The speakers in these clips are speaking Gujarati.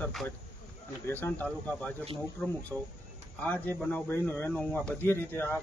ઉપસરપંચ અને ભેસાણ તાલુકા ભાજપનો ઉપપ્રમુખ સૌ આ જે બનાવ બન્યો એનો હું આ બધી રીતે આ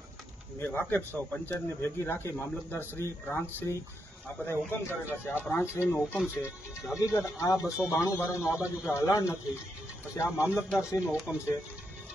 મેં વાકેફ સૌ પંચાયતને ભેગી રાખી મામલતદાર શ્રી, પ્રાંત શ્રી, આ બધા હુકમ કરેલા છે. આ પ્રાંત શ્રીનો હુકમ છે. હકીકત આ બસો બાણું બારાનું આ બાજુ કે હલાણ નથી. પછી આ મામલતદાર શ્રીનો હુકમ છે.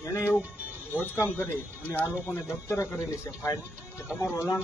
એણે એવું રોજકામ કરી અને આ લોકોને દફતરે કરેલી છે ફાઇલ. કે તમારું હલાણ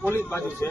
પોલીસ બાજુ છે.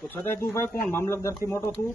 તો છતાંય તું ભાઈ કોણ? મામલતદારથી મોટો તું?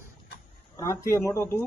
પ્રાંતથી મોટો તું?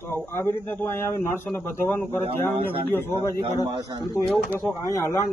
તો આવી રીતના તું અહીંયા આવી માણસોને બધવાનું કરે જ્યાં આવીને વીડિયો શોબાજી કરે. તું એવું કહેશો કે અહીંયા હલાણ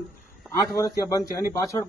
આઠ વર્ષથી ત્યાં બંધ છે. એની પાછળ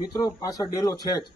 મિત્રો પાછળ ડેલો છે જ.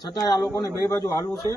છતાંય આ લોકોને બે બાજુ હાલવું છે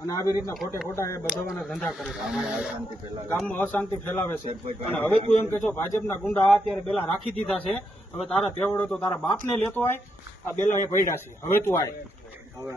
અને આવી રીતના ખોટે ખોટા એ બધાવાના ધંધા કરે છે. ગામમાં અશાંતિ ફેલાવે. છે. અને હવે તું એમ કે છો ભાજપના ગુંડા અત્યારે પેલા રાખી દીધા છે. હવે તારા તેવડો તો તારા બાપને લેતો આય આ બેલા એ પડ્યા છે. હવે તું આય. હવે